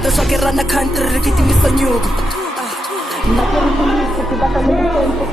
importa só guerra na country que te me sonho Naquele polícia que bata no tempo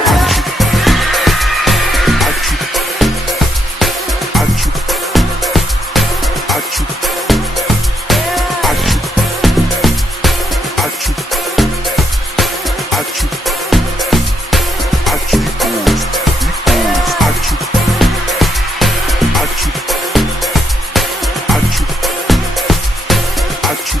Achoo.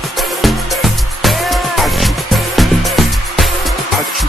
Achoo.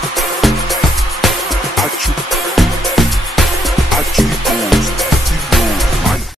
Achoo.